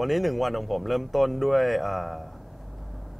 วันนี้หนึ่งวันของผมเริ่มต้นด้วย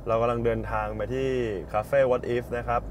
เรากำลังเดินทางไปที่คาเฟ่ What If นะครับ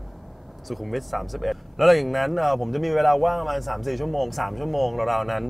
สุขุมวิท 31 แล้วหลังจากนั้นผมจะมีเวลาว่างประมาณ 3-4 ชั่วโมง 3 ชั่วโมงราวๆนั้น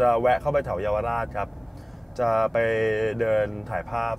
จะแวะเข้าไปแถวเยาวราชครับ จะไปเดินถ่ายภาพ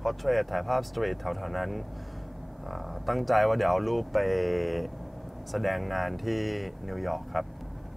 พอร์เทรตถ่ายภาพสตรีทแถวๆนั้นตั้งใจว่าเดี๋ยวเอารูปไปแสดงงานที่นิวยอร์กครับ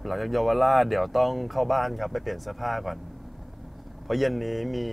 หลังจากเยาวราชเดี๋ยวต้องเข้าบ้านครับไปเปลี่ยนเสื้อผ้าก่อน เพราะเย็นนี้มี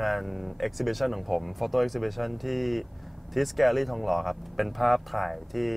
งาน exhibition ของผม photo exhibition ที่ที่สแกลลี่ทองหล่อครับ เป็นภาพถ่ายที่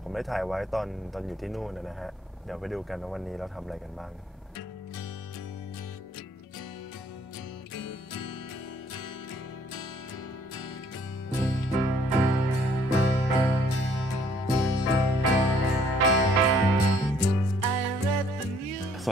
ผมได้ถ่ายไว้ตอนตอนอยู่ที่นู่นนะฮะ เดี๋ยวไปดูกันว่าวันนี้เราทำอะไรกันบ้าง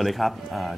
วัสดีครับ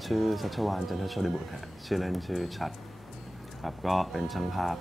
ชื่อชัชวานจันทโชติบุตรชื่อเล่นชื่อชัดครับก็เป็นช่างภาพ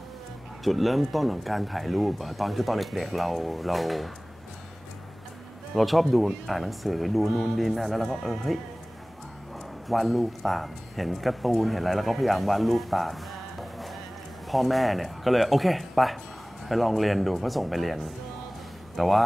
จุดเริ่มต้นของการถ่ายรูปตอนคือตอนเด็กๆเราเรา เราชอบดูอ่านหนังสือดูนู่นนี่นั่นแล้วเราก็เออเฮ้ยวาดรูปตาม เห็นการ์ตูนเห็นอะไรแล้วก็พยายามวาดรูปตาม พ่อแม่เนี่ยก็เลยโอเคไปไปลองเรียนดูก็ส่งไปเรียน แต่ว่า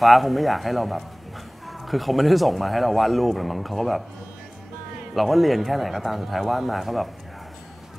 ฟ้าคงไม่อยากให้เราแบบ คือเขาไม่ได้ส่งมาให้เราวาดรูปหรือมั้งเขาก็แบบ เราก็เรียนแค่ไหนก็ตามสุดท้ายวาดมาก็แบบ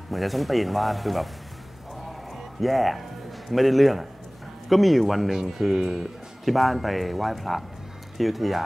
เหมือนจะส้นตีนวาดคือแบบ แย่ไม่ได้เรื่องอะก็มีอยู่วันหนึ่งคือที่บ้านไปไหว้พระที่อยุธยา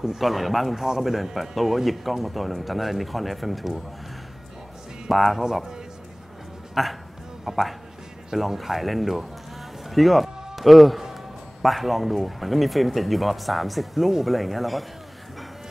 คุณก่อนหลังจากบ้านคุณพ่อก็ไปเดินเปิดตู้ก็หยิบกล้องมาตัวหนึ่งจำได้เลยนิคอน FM2 ป้าเขาแบบอะเอาไป ไปลองถ่ายเล่นดู พี่ก็แบบเออ ไปลองดูมันก็มีฟิล์มติดอยู่แบบ30 รูปอะไรอย่างเงี้ยเราก็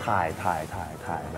ถ่ายถ่ายถ่ายถ่ายไป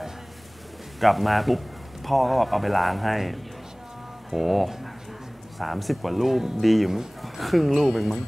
กลับมาปุ๊บพ่อก็แบบเอาไปล้างให้ โหสามสิบกว่ารูปดีอยู่มิครึ่งรูปเองมั้ง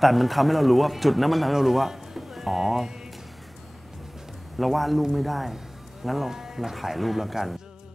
แต่มันทำให้เรารู้ว่าจุดนั้นมันทำให้เรารู้ว่า อ๋อ เราวาดรูปไม่ได้ งั้นเราเราถ่ายรูปแล้วกัน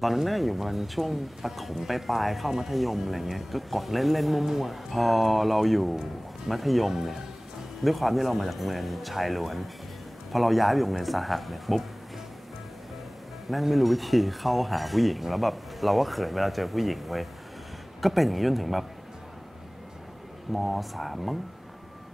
ตอนนั้นน่าอยู่ประมาณช่วงประถมปลายๆเข้ามัธยมอะไรเงี้ย ก็กดเล่นๆมั่วๆ พอเราอยู่มัธยมเนี่ย ด้วยความที่เรามาจากโรงเรียนชายล้วน พอเราย้ายไปอยู่โรงเรียนสหะเนี่ยปุ๊บแม่งไม่รู้วิธีเข้าหาผู้หญิงแล้วแบบเราก็เขินเวลาเจอผู้หญิงเว้ยก็เป็นอย่างนี้จนถึงแบบมสามมั้ง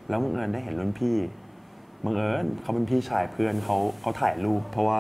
แล้วบังเอิญได้เห็นรุ่นพี่บังเอิญเขาเป็นพี่ชายเพื่อนเขาเขาถ่ายรูป เพราะว่า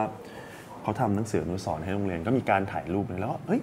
เขาทำหนังสืออนุสรให้โรงเรียนก็มีการถ่ายรูปเลยแล้วเฮ้ย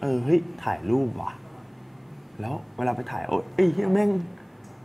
เออเฮ้ยถ่ายรูปว่ะ แล้วเวลาไปถ่ายโอ้ยเฮียแม่ง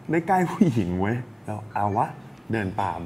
ได้ใกล้ผู้หญิงเว้ยแล้วเอาวะเดินตาม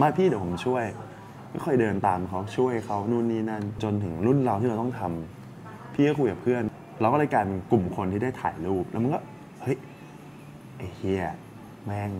มาพี่เดี๋ยวผมช่วยก็ค่อยเดินตามเขาช่วยเขานู่นนี่นั่นจนถึงรุ่นเราที่เราต้องทำพี่ก็คุยกับเพื่อน เราก็เลยกลายเป็นกลุ่มคนที่ได้ถ่ายรูปแล้วมันก็เฮ้ยไอ้เฮียแม่ง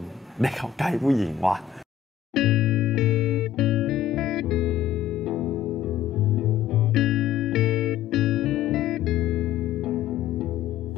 ได้เข้าใกล้ผู้หญิงว่ะ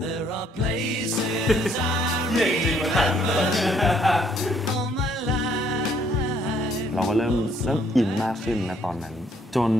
There อินมากขึ้นนะตอนนั้น จน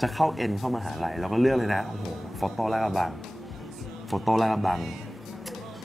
จะเข้าเอ็นเข้ามาหาลัยเราก็เลือกเลยนะ โอ้โหโฟโต้แรกกระบังโฟโต้แรกกระบัง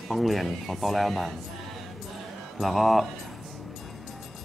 ต้องเรียนโฟโต้แรกกระบังเราก็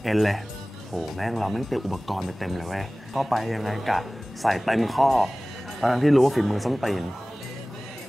เอ็นเลยโหแม่งเราแม่งเตรียมอุปกรณ์ไปเต็มเลยเว้ยก็ไปยังไงกะใส่เต็มข้อตอนนั้นที่รู้ว่าฝีมือส้นตีน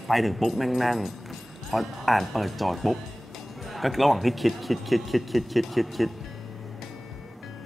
ไปถึงปุ๊บแม่งนั่งพออ่านเปิดโจทย์ปุ๊บก็ระหว่างที่คิดคิดคิดคิดคิดคิดคิดคิด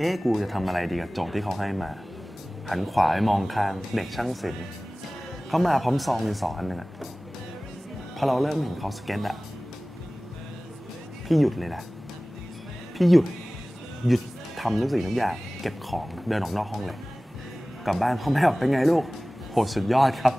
เอ๊ะกูจะทำอะไรดีกับโจทย์ที่เขาให้มา หันขวาไปมองข้างเด็กช่างศิลป์เขามาพร้อมซองดินสออันหนึ่งอะพอเราเริ่มเห็นเขาสเก็ตอะพี่หยุดเลยนะพี่หยุดหยุดทำทุกสิ่งทุกอย่างเก็บของเดินออกนอกห้องเลยกลับบ้านพ่อแม่บอกเป็นไงลูกโหสุดยอดครับ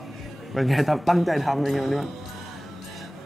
เป็นไงตั้งใจทำเป็นไงวันนี้มัน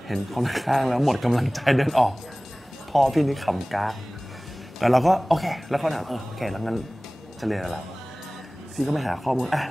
เห็นคนข้างแล้วหมดกำลังใจเดินออกพ่อพี่นี่ขำก้าก แต่เราก็โอเค แล้วเขาถามเออโอเค แล้วงั้นจะเรียนอะไรพี่ก็ไปหาข้อมูลอะ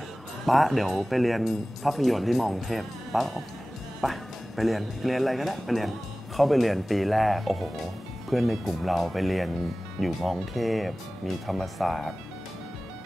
ป้าเดี๋ยวไปเรียนภาพยนตร์ที่มองเทพป้าไปไปเรียนเรียนอะไรก็ได้ไปเรียนเข้าไปเรียนปีแรกโอ้โห เพื่อนในกลุ่มเราไปเรียนอยู่มองเทพ มีธรรมศาสตร์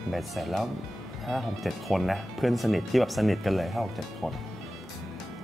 เบ็ดเสร็จแล้วห้าหกเจ็ดคนนะ เพื่อนสนิทที่แบบสนิทกันเลยห้าหกเจ็ดคน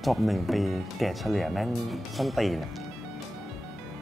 จบหนึ่งปีเกรดเฉลี่ยแม่งส้นตีนอะ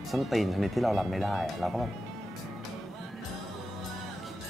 ส้นตีนชนิดที่เรารับไม่ได้เราก็แบบ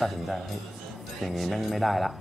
ตัดสินใจเฮ้ยอย่างนี้แม่งไม่ได้ละ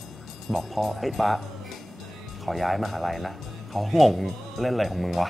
บอกพ่อเอ้ยป้าขอย้ายมหาลัยนะเขางงเล่นอะไรของมึงวะ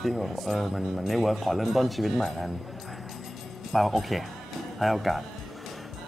พี่บอกเออมันมันไม่เวิร์กขอเริ่มต้นชีวิตใหม่กันป้าโอเค ให้โอกาส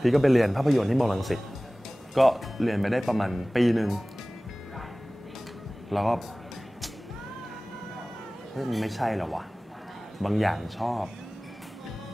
พี่ก็ไปเรียนภาพยนตร์ที่มอลังสิตก็เรียนไปได้ประมาณปีหนึ่งแล้วก็เฮ้ยมันไม่ใช่แล้ววะ บางอย่างชอบ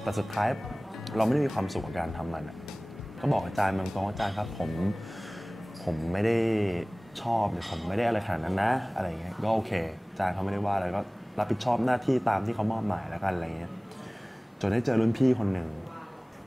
แต่สุดท้ายเราไม่ได้มีความสุขกับการทำมันอะ ก็บอกอาจารย์ตรงๆว่าอาจารย์ครับผมผมไม่ได้ชอบหรือผมไม่ได้อะไรขนาดนั้นนะอะไรเงี้ยก็โอเคอาจารย์เขาไม่ได้ว่าอะไรก็รับผิดชอบหน้าที่ตามที่เขามอบหมายแล้วกันอะไรเงี้ยจนได้เจอรุ่นพี่คนหนึ่ง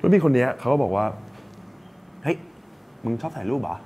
รุ่นพี่คนนี้เขาก็บอกว่าเฮ้ยมึงชอบถ่ายรูปเหรอ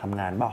ทำงานเปล่า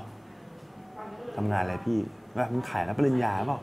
ทำงานอะไรพี่ว่ามึงขายรับปริญญาเปล่า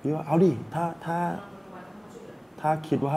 พี่ว่าเอาดิถ้าถ้าถ้าคิดว่า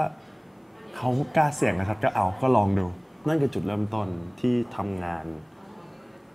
เขากล้าเสี่ยงนะครับ ก็เอาก็ลองดู นั่นคือจุดเริ่มต้นที่ทำงาน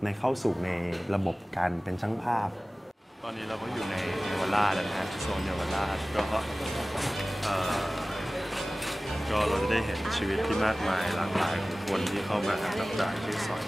ในเข้าสู่ในระบบการเป็นช่างภาพ ตอนนี้เราก็อยู่ในเยาวราชแล้วนะฮะโซนเยาวราชก็เอ่อก็เราจะได้เห็นชีวิตที่มากมายหลากหลายของคนที่เข้ามาจับจ่ายซื้อสอย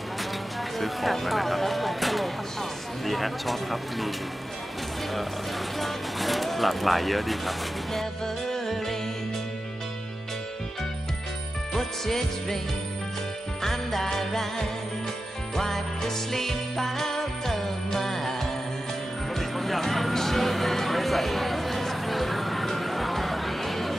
ซื้อของกันนะครับดีฮะชอบครับมีเอ่อหลากหลายเยอะดีครับ it rains and I ride, wipe the sleep out of my eyes. ปกติต้มยำไม่ใส่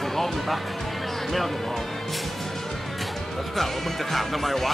ถุงห้องมีปะไม่เอาถุงห้องแล้วถามว่ามึงจะถามทำไมวะ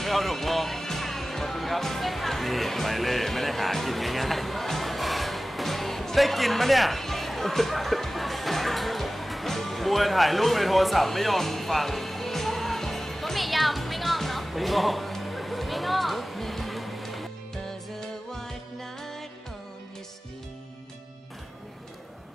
ไม่เอาถุงห้องขอบคุณครับ นี่ใบเล่ไม่ได้หากินง่ายๆ ได้กินปะเนี่ย บัวถ่ายรูปในโทรศัพท์ไม่ยอมฟังก็มียำไม่งอกเนาะ ไม่งอกไม่งอก There's a white knight on his knee.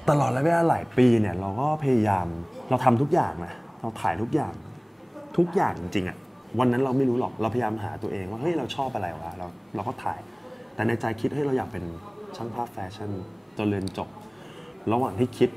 ตลอดระยะเวลาหลายปีเนี่ยเราก็พยายามเราทำทุกอย่างนะเราถ่ายทุกอย่างทุกอย่างจริงๆอะวันนั้นเราไม่รู้หรอกเราพยายามหาตัวเองว่าเฮ้ยเราชอบอะไรวะเราเราก็ถ่าย แต่ในใจคิดเฮ้ยเราอยากเป็นช่างภาพแฟชั่นจนเรียนจบ ระหว่างที่คิด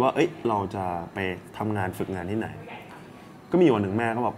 ว่าเอ้ยเราจะไปทำงานฝึกงานที่ไหน ก็มีวันหนึ่งแม่ก็บอก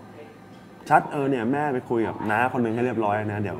ชัดเออเนี่ยแม่ไปคุยกับน้าคนหนึงให้เรียบร้อยนะเดี๋ยว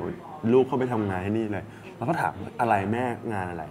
ลูกเข้าไปทำงานที่นี่เลยเราก็ถามอะไรแม่งานอะไร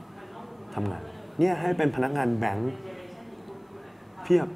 ทำงาน เนี่ยให้เป็นพนักงานแบงค์เพียบ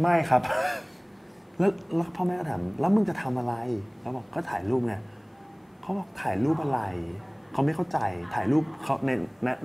ไม่ครับ แล้วแล้วพ่อแม่ก็ถามแล้วมึงจะทำอะไร แล้วบอกก็ถ่ายรูปไงเขาบอกถ่ายรูปอะไร เขาไม่เข้าใจถ่ายรูปเขาใน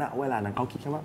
ณเวลานั้นเขาคิดแค่ว่า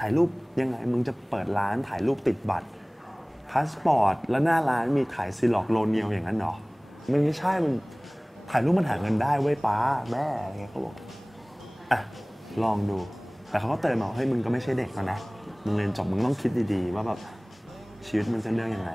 ถ่ายรูปยังไงมึงจะเปิดร้านถ่ายรูปติดบัตรพาสปอร์ตแล้วหน้าร้านมีถ่ายซีล็อกโลเนียลอย่างนั้นเหรอมันไม่ใช่มันถ่ายรูปมันหาเงินได้เว้ยป้าแม่อะไรเงี้ยเขาบอกอะลองดู แต่เขาก็เตือนมาว่าเฮ้ยมึงก็ไม่ใช่เด็กแล้วนะมึงเรียนจบมึงต้องคิดดีๆ ว่าแบบชีวิตมึงจะเลือกยังไง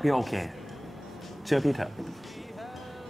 พี่โอเค เชื่อพี่เถอะ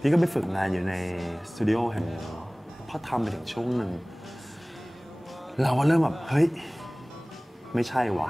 พี่ก็ไปฝึกงานอยู่ในสตูดิโอแห่งหนึ่ง พอทำไปถึงช่วงหนึ่งเราก็เริ่มแบบเฮ้ยไม่ใช่วะ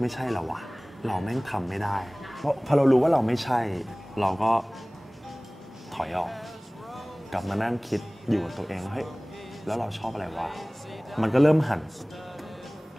ไม่ใช่แล้วะเราแม่งทำไม่ได้ เพราะพอเรารู้ว่าเราไม่ใช่ เราก็ถอยออก กลับมานั่งคิดอยู่กับตัวเองว่าเฮ้ยแล้วเราชอบอะไรวะมันก็เริ่มหัน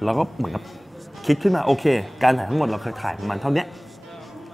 เราก็เหมือนกับคิดขึ้นมาโอเค การถ่ายทั้งหมดเราเคยถ่ายประมาณเท่านี้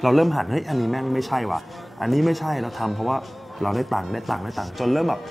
เราเริ่มหันเฮ้ยอันนี้แม่งไม่ใช่วะอันนี้ไม่ใช่เราทำเพราะว่าเราได้ตังค์ได้ตังค์ได้ตังค์จนเริ่มแบบ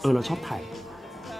เออเราชอบถ่าย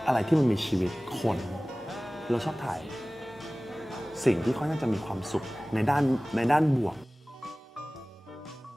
อะไรที่มันมีชีวิตคน เราชอบถ่าย สิ่งที่ค่อนข้างจะมีความสุขในด้านในด้านบวก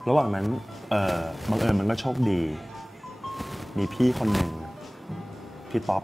ระหว่างนั้นเออบังเอิญมันก็โชคดี มีพี่คนหนึ่งพี่ป๊อป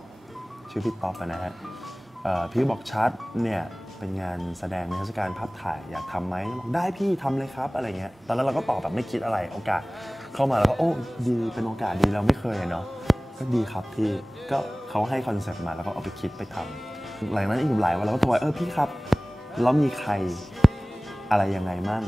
ชื่อพี่ป๊อปนะฮะพี่บอกชัดเนี่ยเป็นงานแสดงในเทศกาลภาพถ่ายอยากทำไหมบอกได้พี่ทำเลยครับอะไรเงี้ยตอนนั้นเราก็ตอบแบบไม่คิดอะไรโอกาส เข้ามาแล้วก็โอ้ดีเป็นโอกาสดีเราไม่เคยเนาะ ก็ดีครับพี่ก็เขาให้คอนเซปต์มาแล้วก็เอาไปคิดไปทำหลังจากนั้นอีกหลายวันเราก็โทรไปเออพี่ครับแล้วมีใครอะไรยังไงมั่ง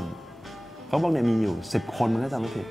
เขาบอกเนี่ยมีอยู่ 10 คนมันก็จำไม่ผิด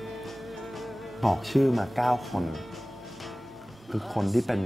บอกชื่อมา 9 คน คือคนที่เป็น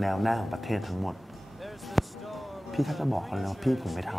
แนวหน้าของประเทศทั้งหมด พี่ถ้าจะบอกเขาเลยนะว่าพี่ผมไม่ท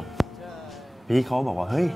ำพี่เขาบอกว่า เฮ้ย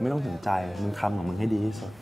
ไม่ต้องสนใจมึงทำของมึงให้ดีที่สุด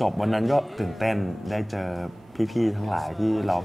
จบวันนั้นก็ตื่นเต้นได้เจอพี่ ๆ ทั้งหลายที่เรา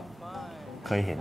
เคยเห็น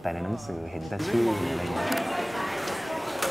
แต่ในหนังสือเห็นแต่ชื่ออะไรอย่างเงี้ย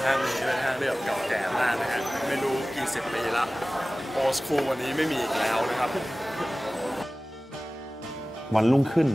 ห้างนี้เป็นห้างที่แบบเก่าแก่มากนะฮะไม่รู้กี่สิบปีละโอสคูลวันนี้ไม่มีอีกแล้วนะครับ วันรุ่งขึ้น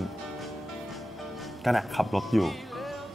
ก็นะขับรถอยู่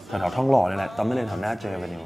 แถวๆท่องหล่อนี่แหละจำไม่เลยแถวหน้าเจอไปนิว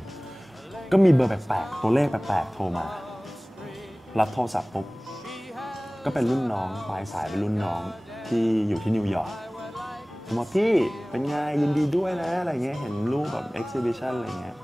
ก็มีเบอร์แปลกๆตัวเลขแปลกๆโทรมา รับโทรศัพท์ปุ๊บ ก็เป็นรุ่นน้องปลายสายเป็นรุ่นน้องที่อยู่ที่นิวยอร์กผมบอกพี่เป็นไงยินดีด้วยนะอะไรเงี้ยเห็นรูปแบบเอ็กซิบิชันอะไรเงี้ย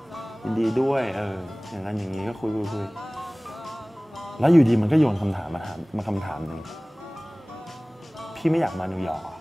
ยินดีด้วยเอออย่างนั้นอย่างนี้ก็คุยคุยคุยแล้วอยู่ดีมันก็โยนคำถามมาถามมาคำถามหนึ่งพี่ไม่อยากมานิวยอร์กเหรอ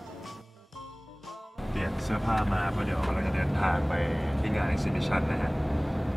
เปลี่ยนเสื้อผ้ามาเพราะเดี๋ยวเราจะเดินทางไปที่งาน exhibition นะฮะ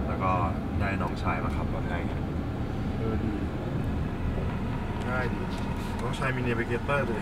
แล้วก็ได้น้องชายมาขับรถให้เออดีง่ายดี น้องชายมีเนวิเกเตอร์ด้วย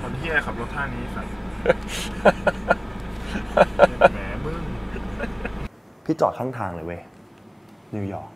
คนที่แอร์ขับรถท่านี้สัตว์แหมมึง พี่จอดข้างทางเลยเว้ย นิวยอร์ก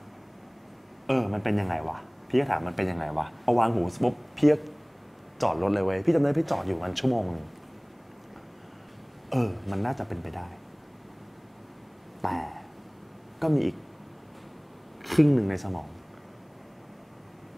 เออ มันเป็นยังไงวะ พี่ก็ถามมันเป็นยังไงวะเอาวางหูปุ๊บพี่ก็จอดรถเลยเว้ย พี่จำได้พี่จอดอยู่มันชั่วโมงหนึงเออ มันน่าจะเป็นไปได้ แต่ก็มีอีกครึ่งหนึ่งในสมอง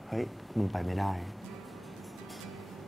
เฮ้ย มึงไปไม่ได้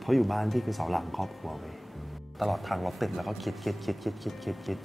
เพราะอยู่บ้านพี่คือเสาหลังครอบครัวเว้ยตลอดทางรถติดแล้วก็คิดคิดคิดคิดคิดคิดคิด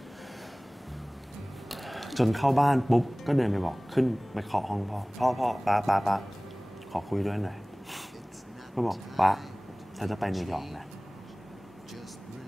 จนเข้าบ้านปุ๊บก็เดินไปบอกขึ้นไปเคาะห้องพ่อพ่อพ่อป้าป้าป้าขอคุยด้วยหน่อยก็บอกป้าฉันจะไปนิวยอร์กนะ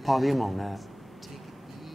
พ่อพี่ก็มองหน้า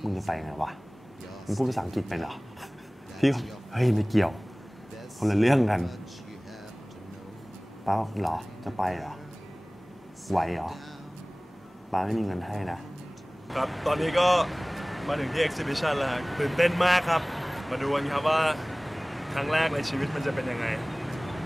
มึงจะไปไงวะมึงพูดภาษาอังกฤษเป็นเหรอพี่ก็เฮ้ยไม่เกี่ยว คนละเรื่องกันป้าบอกเหรอจะไปเหรอ ไหวเหรอป้าไม่มีเงินให้นะ ครับ ตอนนี้ก็มาถึงที่ exhibition แล้วฮะตื่นเต้นมากครับ มาดูกันครับว่า ครั้งแรกในชีวิตมันจะเป็นยังไง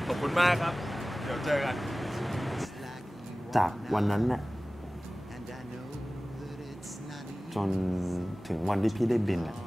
ขอบคุณมากครับ เดี๋ยวเจอกัน จากวันนั้นน่ะจนถึงวันที่พี่ได้บินน่ะ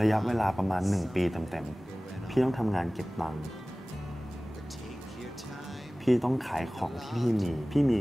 ระยะเวลาประมาณหนึ่งปีเต็มๆ พี่ต้องทำงานเก็บตังค์ พี่ต้องขายของที่พี่มี พี่มี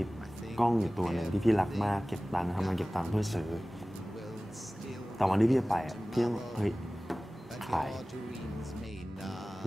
กล้องอยู่ตัวหนึ่งที่พี่รักมากเก็บตังค์ทำงานเก็บตังค์เพื่อซื้อ แต่วันที่พี่จะไปอะพี่ต้องเฮ้ยขาย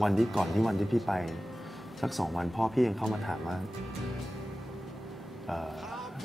วันที่ก่อนที่วันที่พี่ไป สักสองวันพ่อพี่ยังเข้ามาถามว่า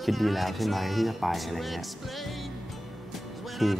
คิดดีแล้วใช่ไหมที่จะไปอะไรเงี้ยคือ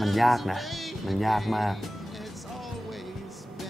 มันยากนะ มันยากมาก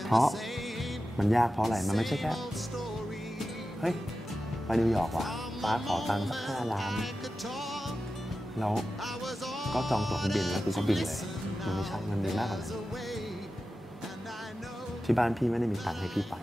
เพราะมันยากเพราะอะไร มันไม่ใช่แค่ เฮ้ย ไปนิวยอร์กว่ะป้าขอตังค์สักห้าล้าน แล้วก็จองตั๋วเครื่องบินแล้วกูก็บินเลย มันไม่ใช่มันมีมากกว่านั้นที่บ้านพี่ไม่ได้มีตังค์ให้พี่ไป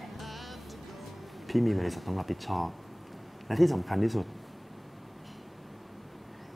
พี่มีบริษัทต้องรับผิดชอบ และที่สำคัญที่สุด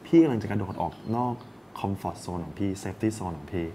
พี่กำลังจะกระโดดออกนอกคอมฟอร์ z โซนของพี่เซฟตี้โซนของพี่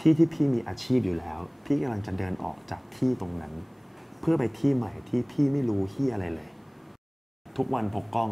ที่ที่พี่มีอาชีพอยู่แล้ว พี่กำลังจะเดินออกจากที่ตรงนั้น เพื่อไปที่ใหม่ที่พี่ไม่รู้ที่อะไรเลย ทุกวันพกกล้อง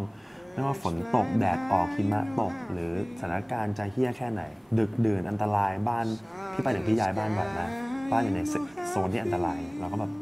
ไม่ว่าฝนตกแดดออกหิมะตก หรือสถานการณ์จะเฮี้ยแค่ไหน ดึกดื่นอันตรายบ้านพี่ไปถึงพี่ย้ายบ้านบ่อยมากบ้านอยู่ในโซนที่อันตรายเราก็แบบ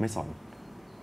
ไม่สน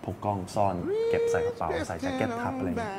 พกกล้องซ่อนเก็บใส่กระเป๋าใส่แจ็คเก็ตทับอะไรอย่างเงี้ย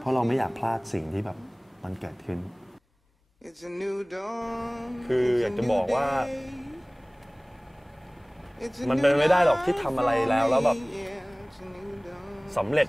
เพราะเราไม่อยากพลาดสิ่งที่แบบมันเกิดขึ้น It's a new dawn. คืออยากจะบอกว่า มันเป็นไม่ได้หรอกที่ทำอะไรแล้วแล้วแบบสำเร็จ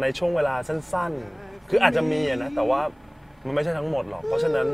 ในช่วงเวลาสั้นๆ คืออาจจะมีอะนะแต่ว่ามันไม่ใช่ทั้งหมดหรอก เพราะฉะนั้น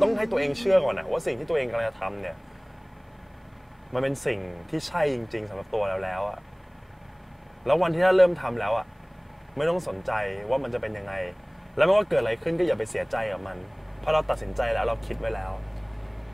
ต้องให้ตัวเองเชื่อก่อนนะว่าสิ่งที่ตัวเองกำลังจะทำเนี่ย มันเป็นสิ่งที่ใช่จริง ๆสำหรับตัวเราแล้วอะแล้ววันที่ถ้าเริ่มทำแล้วอะไม่ต้องสนใจว่ามันจะเป็นยังไง แล้วไม่ว่าเกิดอะไรขึ้นก็อย่าไปเสียใจกับมัน เพราะเราตัดสินใจแล้วเราคิดไว้แล้ว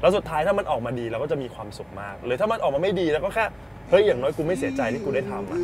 แล้วสุดท้ายถ้ามันออกมาดีเราก็จะมีความสุขมาก หรือถ้ามันออกมาไม่ดีแล้วก็แค่เฮ้ยอย่างน้อยกูไม่เสียใจที่กูได้ทำอะ